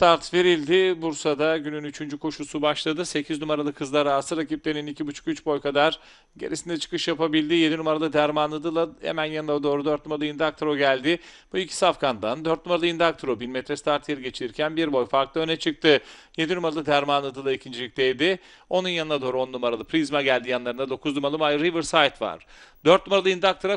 Start verildi. Bursa'da günün 3. koşusu başladı. 8 numaralı kızlar arası rakiplerinin 2,5-3 boy kadar gerisinde çıkış yapabildi. 7 numaralı Dermanlıdı'la hemen yanına doğru 4 numaralı Indaktro geldi. Bu iki safkandan 4 numaralı Indaktro 1000 metre start yeri geçirirken bir boy farklı öne çıktı. 7 numaralı Dermanlıdı'la ikincilikteydi. Onun yanına doğru 10 numaralı Prisma geldi yanlarında. 9 numaralı My Riverside var. 4 numaralı Indaktra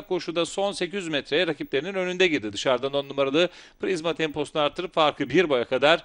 koşuda son 800 metreye rakiplerinin önünde girdi. Dışarıdan 10 numaralı Prisma temposunu artırıp farkı bir boya kadar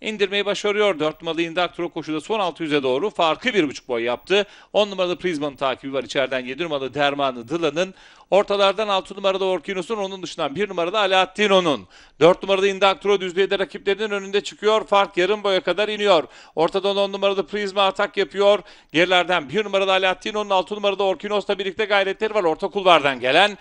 indirmeyi başarıyor. 4 numaralı Indaktra koşuda son 600'e doğru farkı 1,5 boy yaptı. 10 numaralı Prisma'nın takibi var içeriden 7 numaralı Dermanı Dıla'nın. Ortalardan 6 numaralı Orkinos'un onun dışından 1 numarada Alaaddino'nun. 4 numaralı Indaktro düzlüğe rakiplerinin önünde çıkıyor. Fark yarım boya kadar iniyor. Ortadan 10 numaralı Prisma atak yapıyor. Gerilerden 1 numaralı Alaaddino'nun 6 numarada Orkinos'la birlikte gayretleri var. Orta kulvardan gelen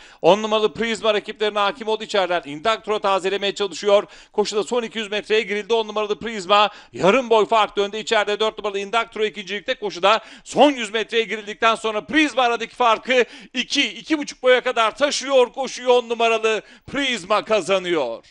10 numaralı Prisma rakiplerine hakim oldu içeriden. Indaktro tazelemeye çalışıyor. Koşuda son 200 metreye girildi. 10 numaralı Prisma yarım boy fark döndü. içeride 4 numaralı Indaktro ikincilikte koşuda son 100 metreye girildikten sonra Prisma aradaki farkı 2 2,5 boya kadar taşıyor. Koşuyor 10 numaralı Prisma kazanıyor.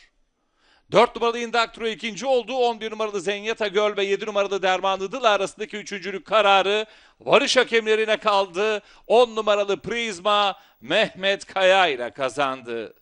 4 numaralı Indaktro ikinci oldu. 11 numaralı Zenyata Göl ve 7 numaralı Dermanlı Dıl arasındaki üçüncülük kararı varış hakemlerine kaldı. 10 numaralı Prisma Mehmet Kaya ile kazandı.